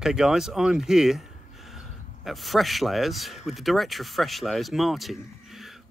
Okay, guys, I'm here at Fresh Layers with the director of Fresh Layers, Martin.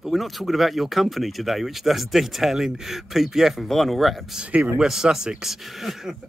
But we're not talking about your company today, which does detailing PPF and vinyl wraps here in West Sussex.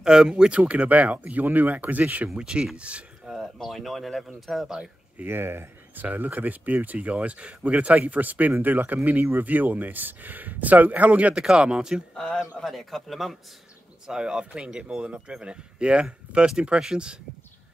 Um, we're talking about your new acquisition, which is Uh, my 911 Turbo. yeah. So look at this beauty, guys. We're going to take it for a spin and do like a mini review on this. So, how long you had the car, Martin? Um, I've had it a couple of months, so I've cleaned it more than I've driven it. Yeah. First impressions.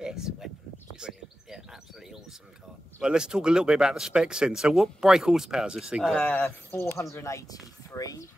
Yeah, it's a weapon. Brilliant. Yeah, absolutely awesome car. Well, let's talk a little bit about the specs then. So, what brake horsepower is this thing got? Uh, 483.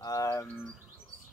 Um,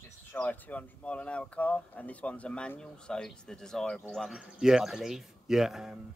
just shy of 200 mile an hour car, and this one's a manual, so it's the desirable one. Yeah. I believe. Yeah. Um,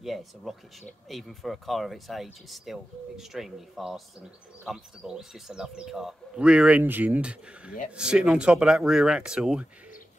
yeah, it's a rocket ship. Even for a car of its age, it's still extremely fast and comfortable. It's just a lovely car. Rear engined. Yep. Sitting on top of that rear axle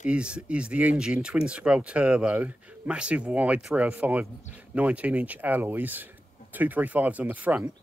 is is the engine, twin scroll turbo, massive wide 305 19 inch alloys, 235s on the front.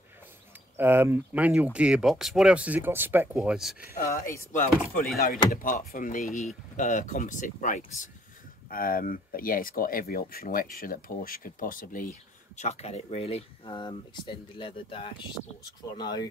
Um, manual gearbox. What else has it got spec wise? Uh, it's well, it's fully loaded apart from the uh, composite brakes. Um, but yeah, it's got every optional extra that Porsche could possibly chuck at it. Really, um, extended leather dash, sports chrono,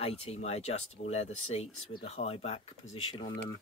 18-way adjustable leather seats with the high back position on them.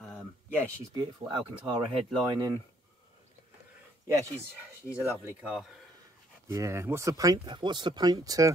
Um, yeah, she's beautiful. Alcantara headlining. Yeah, she's she's a lovely car. Yeah. What's the paint? What's the paint uh,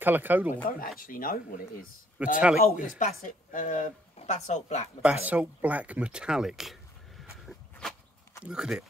color code? I don't actually know what it is. Metallic. Uh, oh, it's basalt, uh, basalt black. metallic. basalt black metallic. Look at it.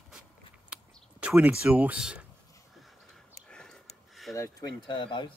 Twin exhaust, So those twin turbos.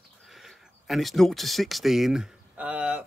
and it's 0 to 60 in. Uh,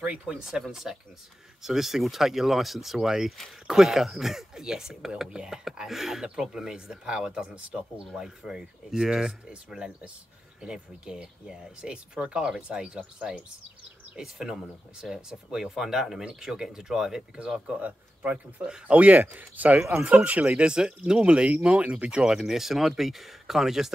3.7 seconds. So this thing will take your license away quicker. Uh, yes, it will, yeah. And, and the problem is the power doesn't stop all the way through. It's Yeah. just, it's relentless in every gear. Yeah, it's, it's for a car of its age, like I say, it's it's phenomenal. It's a, it's a well, you'll find out in a minute because you're getting to drive it because I've got a broken foot. oh yeah. So unfortunately, there's a normally Martin would be driving this, and I'd be kind of just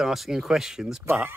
asking him questions, but.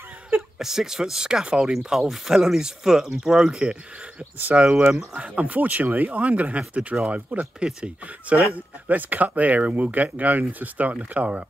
A six foot scaffolding pole fell on his foot and broke it. So, um, unfortunately, I'm going to have to drive. What a pity. So, let's, let's cut there and we'll get going to starting the car up.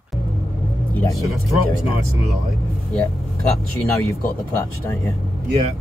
You don't So, the throttle's nice and light. Yeah, clutch. You know you've got the clutch, don't you? Yeah.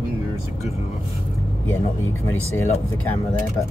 Wing mirrors are good enough. Yeah, not that you can really see a lot with the camera there, but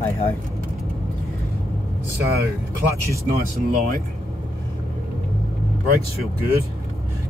hey ho. So, clutch is nice and light. Brakes feel good.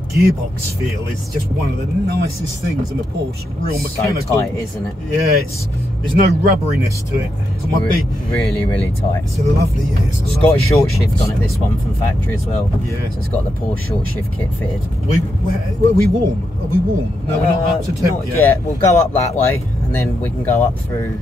Gearbox feel is just one of the nicest things in the Porsche. Real mechanical. So tight, isn't it? Yeah, it's there's no rubberiness to it. It might be. really, really tight. It's a lovely. Yeah, it's, a It's got a short shift on it, this one from factory as well. Yeah. So it's got the Porsche short shift kit fitted. We were we warm? Are we warm? No, we're not up to Uh, temp not yet. We'll go up that way and then we can go up through,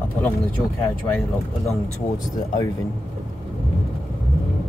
up along the dual carriageway, along, along towards the Ovin.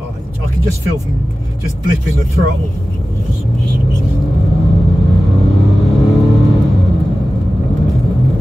Oh, I can just feel from just blipping the throttle.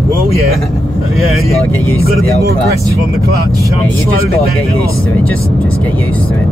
Well, yeah, yeah. Just gotta get used you've got to to be more clutch. aggressive on the clutch. Yeah, I'm you slowly just gotta get used off. to it. Just, just get used to it.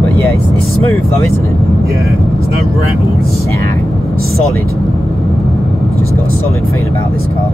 But yeah, it's, it's smooth though, isn't it? Yeah, there's no rattles. Nah, solid. It's just got a solid feel about this car.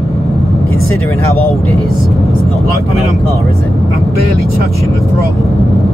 Considering how old it is, it's not Like, like, I an mean, I'm- car, is it? I'm barely touching the throttle, and I can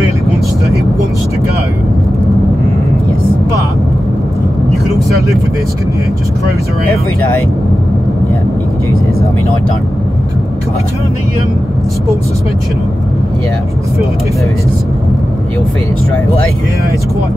feel it wants to. It wants to go, Mm, yes. but you could also live with this, couldn't you? Just cruise around Every day. Yeah, you could use it as. I mean, I don't. Can we turn the um, sport suspension on? Yeah. I feel the what I'll do difference. You'll feel it straight away. Yeah, it's quite.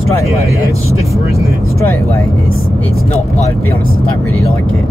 Straight Yeah, away. yeah, yeah. it's stiffer, isn't it? Straight away. It's it's not. I'd be honest. I don't really like it.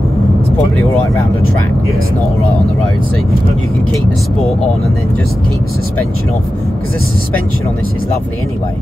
It's probably all right round a track. but It's not all right on the road. So you can keep the sport on and then just keep the suspension off because the suspension on this is lovely anyway.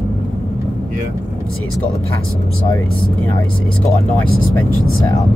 Yeah. See, it's got the PASM, so it's you know it's it's got a nice suspension setup.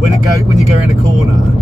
When it go, when you go in a corner,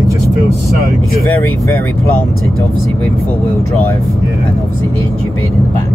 it just feels so It's good. very very planted. Obviously, with four wheel drive, Yeah. and obviously the engine being in the back.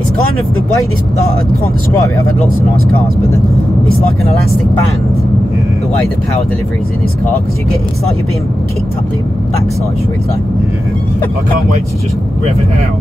It's kind of the way this. I can't describe it. I've had lots of nice cars, but the, it's like an elastic band. The way the power delivery is in this car, because you get it's like you're being kicked up the backside, shall we say? Yeah. I can't wait to just rev it out,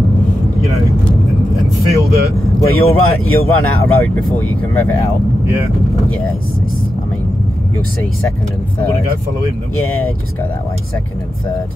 you know, and, and feel the. Well, you'll the- run you'll run out of road before you can rev it out. Yeah. Yeah, it's, it's I mean you'll see second and third. want to go follow him. Then. Yeah, just go that way, second and third.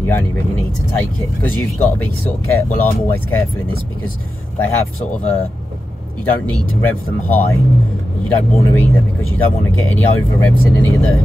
you only really need to take it because you've got to be sort of careful. Well, I'm always careful in this because they have sort of a. You don't need to rev them high. You don't want to either because you don't want to get any over revs in any of the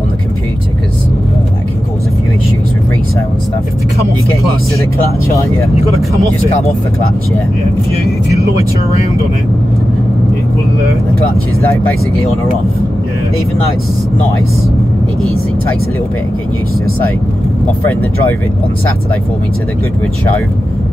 on the computer because that can cause a few issues with resale and stuff. You have to come off You the get used to clutch. the clutch, aren't you? You've got to come off Just it. come off the clutch, yeah. Yeah, if you if you loiter around on it, it will. Uh, The clutch is like basically on or off. yeah. Even though it's nice, it is. It takes a little bit to get used to. Say, my friend that drove it on Saturday for me to the Goodwood show,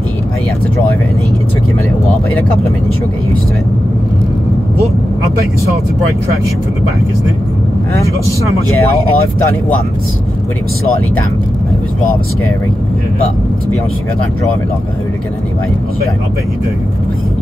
he, he had to drive it, and he, it took him a little while. But in a couple of minutes, you'll get used to it. What? I bet it's hard to break traction from the back, isn't it? Um, you've got so much yeah, weight. in I, I've done it once when it was slightly damp. It was rather scary. Yeah. But to be honest with you, I don't drive it like a hooligan anyway. I bet, I bet you do.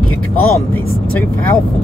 You can't. It's too powerful.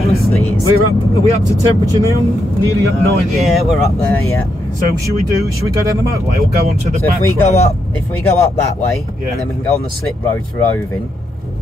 Honestly, it's. We're up. Are we up to temperature now? Nearly up uh, 90. yeah, we're up there. Yeah. So should we do? Should we go down the motorway or go onto the So back if we go up, if we go up that way, Yeah. and then we can go on the slip road through Ovin,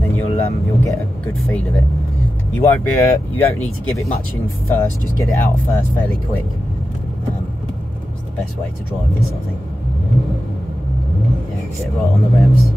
then you'll um, you'll get a good feel of it. You won't be, uh, you don't need to give it much in first. Just get it out first, fairly quick. Um, it's the best way to drive this, I think. Yeah, get right on the revs.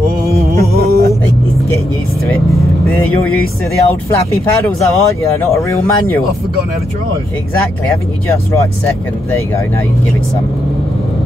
Oh, He's getting used to it. You're used to the old flappy paddles, though, aren't you? Not a real manual. I've forgotten how to drive. Exactly, haven't you just right second? There you go. Now you can give it some.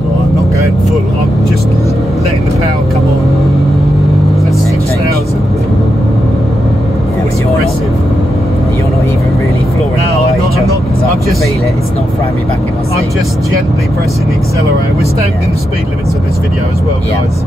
Right, I'm not going full. I'm just letting the power come on. That's six thousand. Yeah, Oh, it's you're not- You're not even really flooring No, it, are I'm not- I'm not- I'm just- feel it. It's not throwing me back in my seat. I'm just gently pressing the accelerator. We're staying Yeah. in the speed limits of this video as well, Yeah. guys.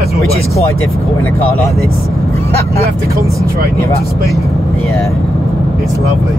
As Which is quite difficult in a car like this. You have to concentrate not to speed. yeah. It's lovely.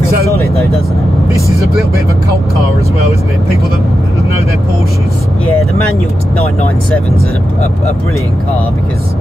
Feels So- solid though, doesn't it? This is a little bit of a cult car as well, isn't it? People that know their Porsches. Yeah, the manual 997's a, a, a brilliant car because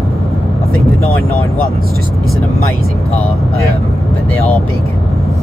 I think the 991's just it's an amazing car. Um, Yeah. But they are big,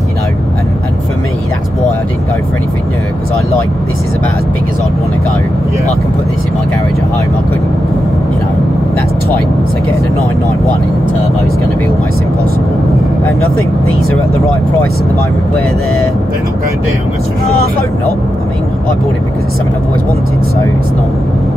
you know, and, and for me that's why I didn't go for anything newer because I like this is about as big as I'd want to go. Yeah. I can put this in my garage at home. I couldn't, you know, that's tight. So getting a 991 in turbo is going to be almost impossible. And I think these are at the right price at the moment where they're They're not going down, that's for sure. Oh, I hope not. I mean, I bought it because it's something I've always wanted, so it's not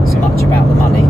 so much about the money.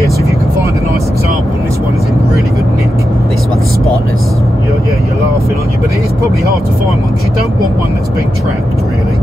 Yes, yeah, so if you can find a nice example, and this one is in really good nick, This one's spotless. you're, yeah, you're laughing, aren't you? But it is probably hard to find one because you don't want one that's been tracked, really.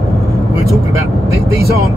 We're talking about th- these aren't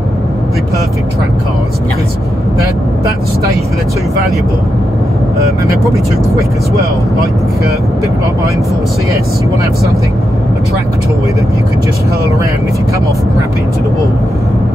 the perfect track cars No. because they're at the stage where they're too valuable. Um, and they're probably too quick as well, like uh, a bit like my M4 CS. You want to have something, a track toy that you can just hurl around. And if you come off and wrap it into the wall,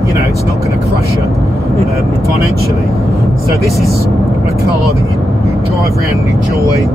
you know it's not going to crush you um, financially. So this is a car that you, you drive around and enjoy.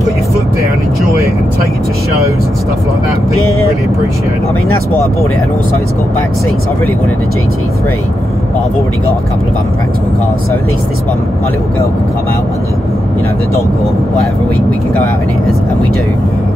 Put your foot down, enjoy it, and take it to shows and stuff like that. People Yeah. really appreciate it. I mean, that's why I bought it, and also it's got back seats. I really wanted a GT3, but I've already got a couple of unpractical cars, so at least this one, my little girl can come out and the, you know, the dog or whatever, we, we can go out in it, as, and we do,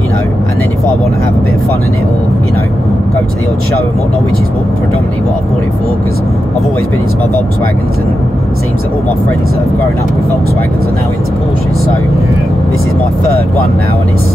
you know. And then if I want to have a bit of fun in it, or you know, go to the odd show and whatnot, which is what predominantly what I've bought it for, because I've always been into my Volkswagens, and it seems that all my friends that have grown up with Volkswagens are now into Porsches. So yeah. This is my third one now, and it's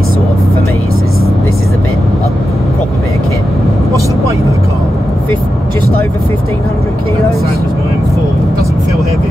it's sort of for me. This is this is a bit a proper bit of kit. What's the weight of the car? Fif- just over fifteen hundred kilos. Same as my M4. It doesn't feel heavy.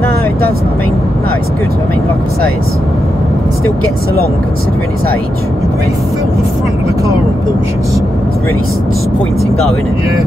No, it doesn't. I mean, no, it's good. I mean, like I say, it's it still gets along considering its age. You I really mean, feel the front of the car on Porsches. it's really s- s- point and go, isn't it? Yeah,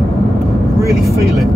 really feel it.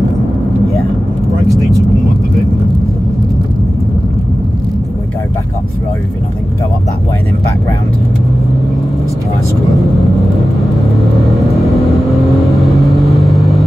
Yeah. Brakes need to warm up a bit. Go back up through Ovin. I think go up that way and then back round. That's nice. I'm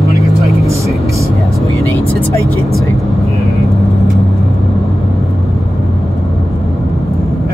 only going to take it to six. Yeah, that's all you need to take it to. Yeah.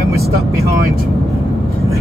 And we're stuck behind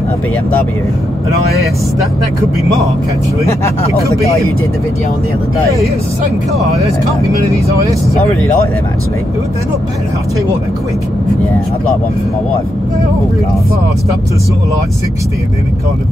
A BMW. an IS. That that could be Mark actually. It oh, could the be guy him. you did the video on the other day. yeah, it's the same car. There can't be many of these ISs. I really like them actually. They're not bad. I'll tell you what, they're quick. Yeah, I'd like one for my wife. They are Cool really cars. fast, up to sort of like 60, and then it kind of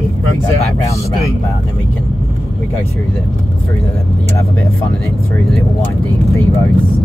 it We runs go out back round the roundabout and then we can we go through the through the you'll have a bit of fun in it through the little windy B roads.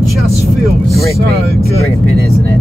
It just feels Grippy, so it's good. gripping, isn't it?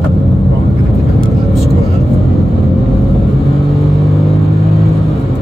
Right, I'm going to give it a little squirt.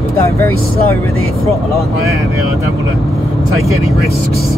We're going very slow with the throttle, aren't you? I am. Yeah, I don't want to take any risks.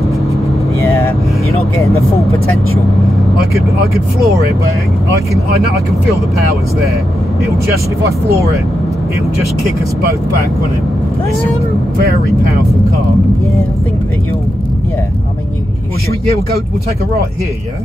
Yeah, you're not getting the full potential. I could I could floor it, but I can I know I can feel the powers there. It'll just if I floor it, it'll just kick us both back, won't it? It's a Um, very powerful car. Yeah, I think that you'll. Yeah, I mean you. you Well, should we, yeah, we'll go. We'll take a right here, yeah,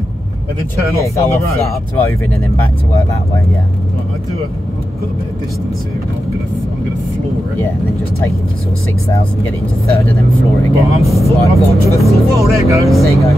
and then turn yeah, off go on the off road. that up to Ovin and then back to work that way. Yeah, Right, I do a. Put a bit of distance here. and I'm gonna. I'm gonna floor it. yeah, and then just take it to sort of six thousand, get it into third, and then floor it again. I'm. Fo- I'm to the floor. Well, there goes. There you go.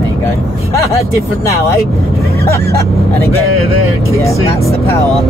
There you go. Different now, eh? and again, There, there, it yeah, in. that's the power.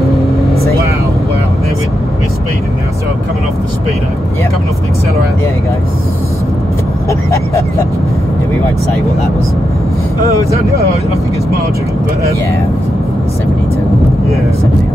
See? Wow, wow. There we're, we're speeding now, so I'm coming off the speedo. Yep. Coming off the accelerator. There you go. yeah, we won't say what that was. Oh, it's only. Oh, I think it's marginal, but um, Yeah, 72. Yeah. 70, I don't know.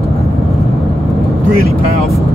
Really powerful.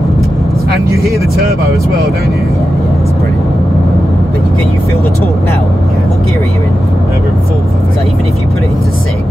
And you hear the turbo as well, don't you? Yeah, yeah, it's brilliant. But you, can you feel the torque now? Yeah. What gear are you in? Uh, we're in fourth. So even if you put it into sixth,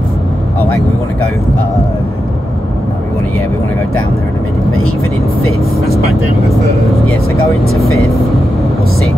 oh hang on, we want to go. Uh, no, we want to yeah, we want to go down there in a minute. But even in fifth, That's back down to the third. yeah, so go into fifth or sixth,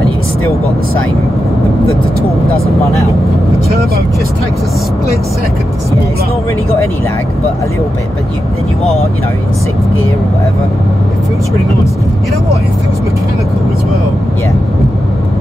and it's still got the same. The, the, the torque doesn't run out. The turbo just takes a split second to spool Yeah, it's up. not really got any lag, but a little bit. But you then you are, you know, in sixth gear or whatever. It feels really nice. You know what? It feels mechanical as well. Yeah,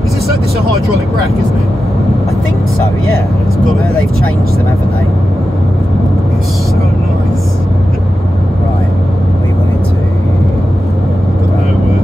Is this a, this a hydraulic rack, isn't it? I think so. Yeah, It's gotta Uh, they've changed them, haven't they? It's so nice. Right. We wanted to. Got nowhere.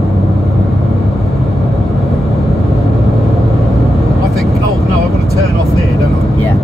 I think. Oh no, I want to turn off there, don't I? Yeah.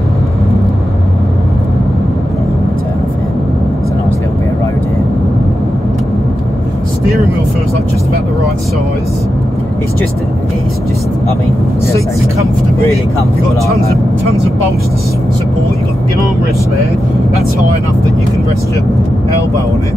Turn off here. It's a nice little bit of road here. Steering wheel feels like just about the right size. It's just, it's just. I mean, yeah, Seats so are comfortable. Really comfortable. You've got tons aren't of tons of bolster support. You've got an armrest there. That's high enough that you can rest your elbow on it.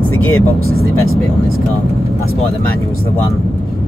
It's the gearbox is the best bit on this car. That's why the manual's the one,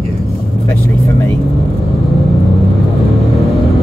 Yeah. especially for me.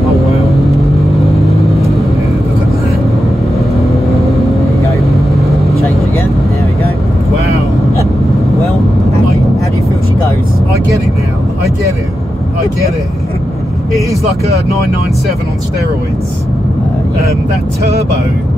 Oh wow. Yeah, look at that. There you go. Change again. There we go. Wow. Well, how, do you, how do you feel she goes? I get it now. I get it. I get it. It is like a 997 on steroids. Uh, yeah. Um, that turbo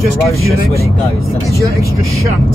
just gives you an extra, it goes, it gives you that extra shunt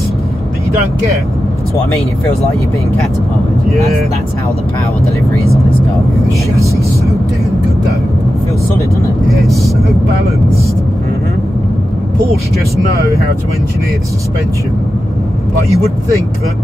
that you don't get. That's what I mean. It feels like you're being catapulted. Yeah. That's, that's how the power delivery is on this car. The chassis is so damn good though. feels solid, doesn't it? Yeah, it's so balanced. Mm-hmm. Porsche just know how to engineer the suspension. Like you would think that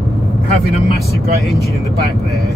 having a massive great engine in the back there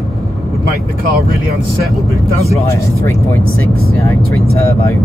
make the car really unsettled, but it doesn't. right. It just, 3.6, you know, twin turbo,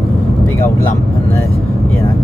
big old lump, and the, you know,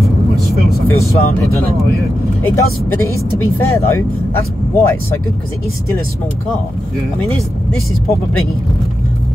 it almost feels like Feels slanted, doesn't it? Yeah. it does. But it is. To be fair though, that's why it's so good because it is still a small car. Yeah. I mean, this this is probably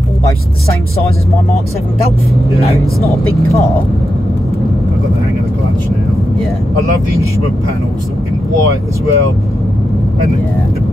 almost the same size as my Mark 7 Golf. You know, it's not a big car. I've got the hang of the clutch now. Yeah. I love the instrument panels in white as well. And Yeah. the, the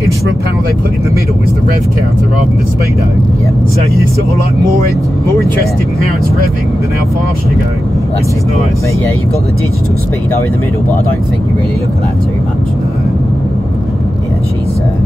instrument panel they put in the middle is the rev counter rather than the speedo. Yep. So you're sort of like more in, more interested Yeah. in how it's revving than how fast you're going, That's which is nice. But yeah, you've got the digital speedo in the middle, but I don't think you really look at that too much. No, Yeah, she's. Uh,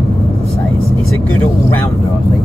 say, it's, it's a good all-rounder. I think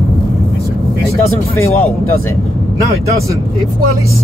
it's a, it's it doesn't feel old, does it? No, it doesn't. It, well, it's.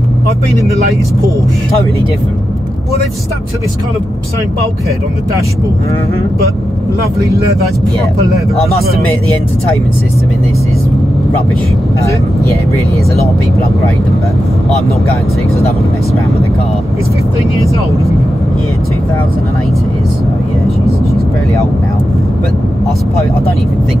I've been in the latest Porsche. Totally different. Well, they've stuck to this kind of same bulkhead on the dashboard, Mhm. but lovely leather. It's Yeah. proper leather. I must well. admit, the entertainment system in this is rubbish. Is it? Yeah, it really is. A lot of people upgrade them, but I'm not going to because I don't want to mess around with the car. It's 15 years old, isn't it? Yeah, 2008 it is. So yeah, she's she's fairly old now. But I suppose I don't even think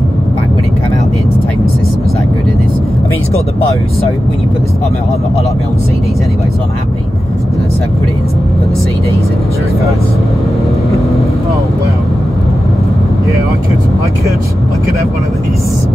back when it came out the entertainment system was that good in this. I mean, it's got the Bose, so when you put this, I mean, I'm, I like my old CDs anyway, so I'm happy. Uh, So put it in, put the CDs in, and There she's it fine. oh wow. Yeah, I could, I could, I could have one of these.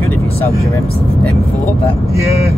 Good if you sold your M, M4, but Yeah.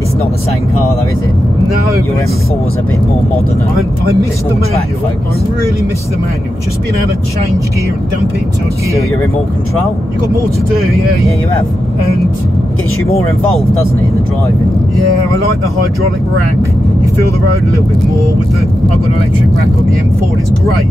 it's not the same car though, is it? No, Your M4 is a bit more modern and I, I miss the manual. I really miss the manual. Just being able to change gear and dump it into a Still, gear. you're in more control. You've got more to do, yeah. Yeah, you have. And Gets you more involved, doesn't it, in the driving? yeah, I like the hydraulic rack. You feel the road a little bit more with the. I've got an electric rack on the M4, and it's great.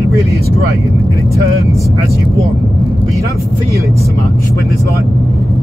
It really is great, and, and it turns as you want, but you don't feel it so much when there's like,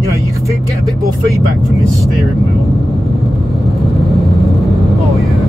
you know, you feel, get a bit more feedback from this steering wheel. Oh yeah.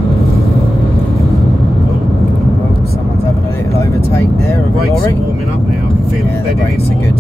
Oh, someone's having a little overtake there of a brakes are warming up now. I can feel Yeah, the bedding brakes are good.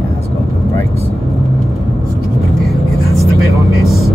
Yeah, it's got good brakes. It's dropping down. Yeah, that's the bit on this.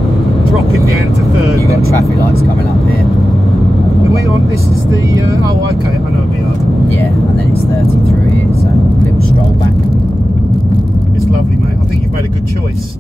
Dropping down to third. You got traffic lights coming up here. Are we on? This is the. Uh, oh, okay. I know we are. Yeah, and then it's 30 through here, so little stroll back. It's lovely, mate. I think you've made a good choice.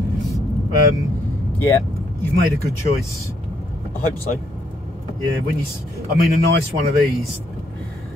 Um, Yeah, you've made a good choice. I hope so. Yeah, when you. s- I mean, a nice one of these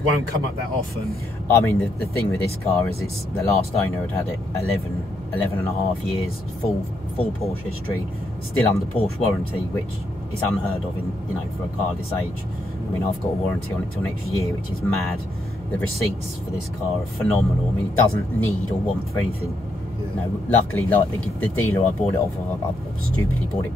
won't come up that often. I mean, the, the thing with this car is it's the last owner had had it 11, 11 and a half years, full full Porsche history, still under Porsche warranty, which is unheard of in you know for a car this age. I mean, I've got a warranty on it till next year, which is mad. The receipts for this car are phenomenal. I mean, it doesn't need or want for anything. Yeah. You know, luckily, like the, the dealer I bought it off of, I, I stupidly bought it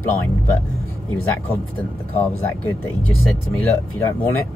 blind, but he was that confident the car was that good that he just said to me, "Look, if you don't want it,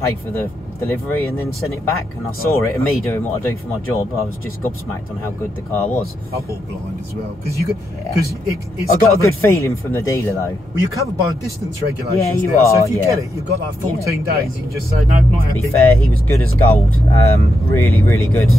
pay for the delivery and then sent it back." And I saw it, and me doing what I do for my job, I was just gobsmacked on how good the car was. I bought blind as well because you Yeah. because it, it's. I got a good feeling from the dealer though. Well, you're covered by distance regulations. Yeah, you now, So if you yeah. get it, you've got like 14 Yeah, days. yeah. You can just say no, not To happy. be fair, he was good as gold. Um, really, really good.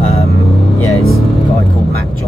Um, yeah, it's a guy called Matt Johnson Cars. They're, they're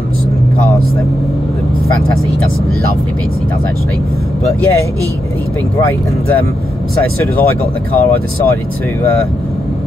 fantastic. He does some lovely bits. He does actually. But yeah, he he's been great. And um, so as soon as I got the car, I decided to uh,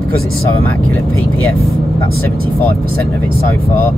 because it's so immaculate. PPF about seventy five percent of it so far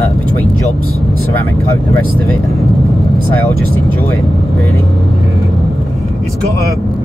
uh, between jobs, ceramic coat, the rest of it, and say I'll just enjoy it really. Yeah. It's got a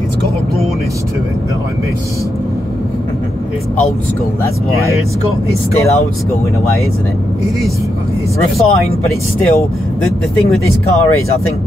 it's got a rawness to it that I miss. It, Old school. That's why. Yeah, it's got- It's it's still got- old school in a way, isn't it? it is. It's refined, but it's still the the thing with this car is I think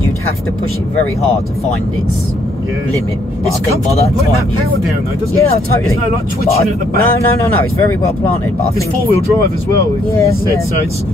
you'd have to push it very hard to find its Yeah. limit. But It's I think by that putting time that power down though, doesn't it? yeah, totally. There's no like twitching I- at the back. No, no, no, no. It's very well planted, but I It's four wheel drive as well. Yeah, said, yeah. so it's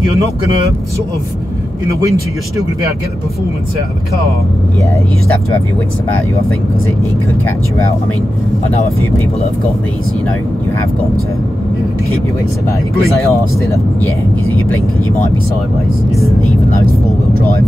you're not going to sort of in the winter. You're still going to be able to get the performance out of the car. yeah, you just have to have your wits about you. I think because it, it could catch you out. I mean, I know a few people that have got these. You know, you have got to Yeah. keep your wits about you because they are still a yeah. You, you blink and you might be sideways, Yeah. even though it's four wheel drive.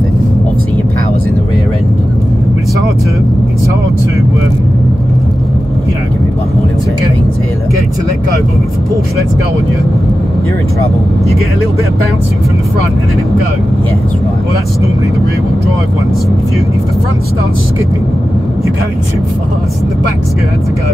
Obviously, your power's in the rear end. But it's hard to it's hard to um, you know give it one more little to bit get of here. Look. get it to let go. But for Porsche, let's go on you. You're in trouble. You get a little bit of bouncing from the front, and then it'll go. Yeah, that's right. Well, that's normally the rear wheel drive ones. If you if the front starts skipping, you're going too fast, and the back's going to have to go.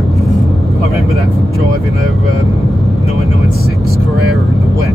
I remember that from driving a um, 996 Carrera in the wet.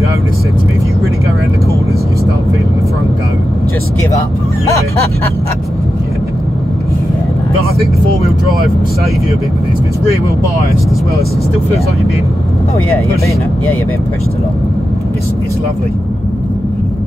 The owner said to me, if you really go around the corners, you start feeling the front go. Just give up. Yeah. yeah. Yeah, nice. But I think the four wheel drive will save you a bit with this. But it's rear wheel biased as well, so it still feels Yeah. like you're being. Oh yeah, you're being yeah you're being pushed along. It's it's lovely.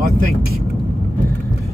I think.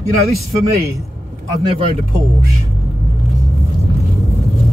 You know, this for me, I've never owned a Porsche.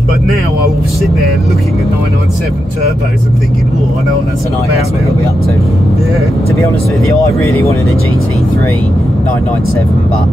But now I will sit there looking at 997 turbos and thinking, oh, I know what that's Tonight about that's what we'll be up to. Yeah. To be honest with you, I really wanted a GT3 997, but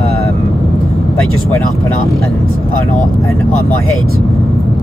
um, they just went up and up, and and, I, and on my head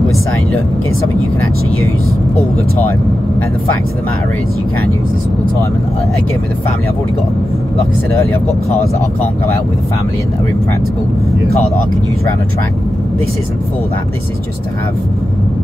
was saying, look, get something you can actually use all the time. And the fact of the matter is, you can use this all the time. And uh, again, with the family, I've already got, like I said earlier, I've got cars that I can't go out with a family and that are impractical. Yeah. Car that I can use around a track. This isn't for that. This is just to have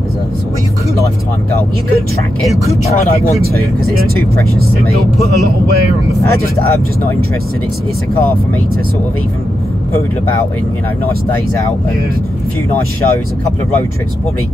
as a sort Well, you of could- lifetime goal. You Yeah, could track it. you could but I don't it, want to because Yeah. it's too precious to me. It'll put a lot of wear on the front. I just, I'm just not interested. It's it's a car for me to sort of even poodle about in, you know, nice days out and a few nice shows, a couple of road trips. Probably,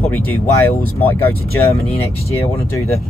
probably do Wales. Might go to Germany next year. I want to do the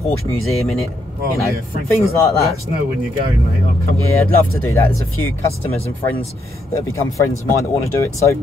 Porsche Museum in it. Oh, you know, yeah, things like that. Let us know when you're going, mate. I'll come Yeah. I'd love to do that. There's a few customers and friends that have become friends of mine that want to do it. So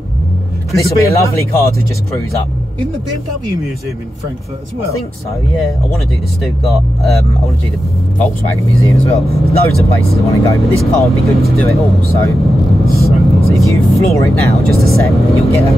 this will be a lovely car to just cruise up. In the BMW museum in Frankfurt as well. I think so, yeah. I want to do the Stuttgart. Um, I want to do the Volkswagen Museum as well. There's loads of places I want to go, but this car would be good to do it all. So, so nice. so if you floor it now, just a sec, you'll get a.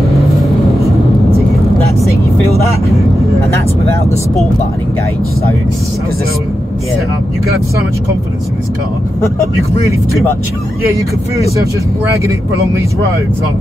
That's it. You feel that, Yeah. and that's without the sport button engaged. So, It's so because the s- well yeah, set up. You can have so much confidence in this car. you can really Too much. Yeah, you could feel yourself just ragging it along these roads. Like,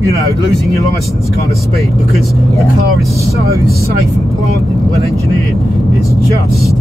you know, losing your license kind of speed because Yeah. the car is so safe and planted, well engineered. It's just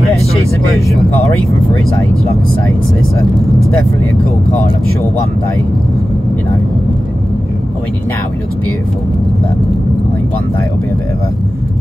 an Yeah, she's a beautiful car, even for its age. Like I say, it's it's, a, it's definitely a cool car, and I'm sure one day, you know, I mean now it looks beautiful, but I think one day it'll be a bit of a,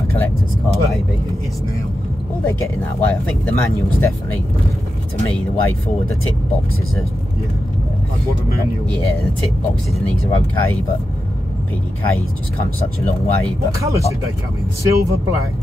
a collector's car, Well, maybe. it is now. Well, they're getting that way. I think the manual's definitely, to me, the way forward. The tip boxes are, Yeah, I'd want a uh, manual. yeah, the tip boxes and these are okay, but PDK's just come such a long way. What colours did they come in? Silver, black.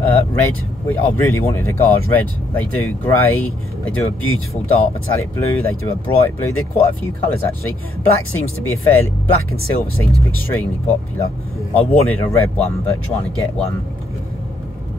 Uh, red. We, I really wanted a Guards red. They do grey. They do a beautiful dark metallic blue. They do a bright blue. There's quite a few colours actually. Black seems to be a fairly black and silver seem to be extremely popular. Yeah. I wanted a red one, but trying to get one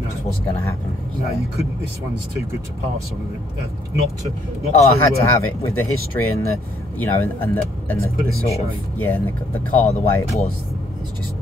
No, just wasn't going to happen. no, so. you couldn't. This one's too good to pass on. Uh, not to. Not Oh, I to, had to uh, have it with the history and the, you know, and, and the and the, the sort the of yeah, and the, the car the way it was. It's just,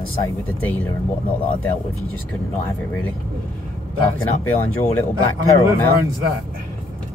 I say, with the dealer and whatnot that I dealt with, you just couldn't not have it really. that Parking up behind your little black I mean, peril now. owns that.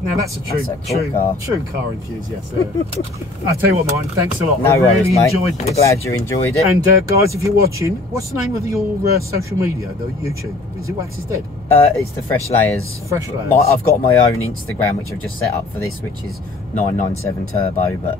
Now that's a true, That's a cool true, car. true car enthusiast. There. I tell you what, Martin. Thanks a lot. No I worries, really mate. enjoyed I'm this. glad you enjoyed it. And uh, guys, if you're watching, what's the name of your uh, social media? The YouTube? Is it Wax is Dead? Uh, it's the fresh layers. Fresh Layers. My, I've got my own Instagram, which I've just set up for this, which is 997 Turbo, but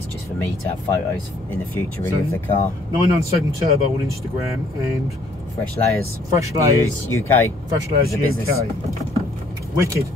it's just for me to have photos in the future, really, So- of the car. 997 Turbo on Instagram and Fresh layers. Fresh Layers U- UK. Fresh Layers Is a UK. Wicked.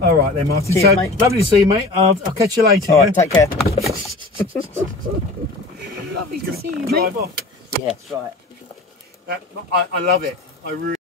All right then, Martin. Cheers, so mate. lovely to see you, mate. I'll, I'll catch you later. All yeah? take care. Lovely to see you, Drive mate. off. Yeah, that's right. That, I, I love it. I really.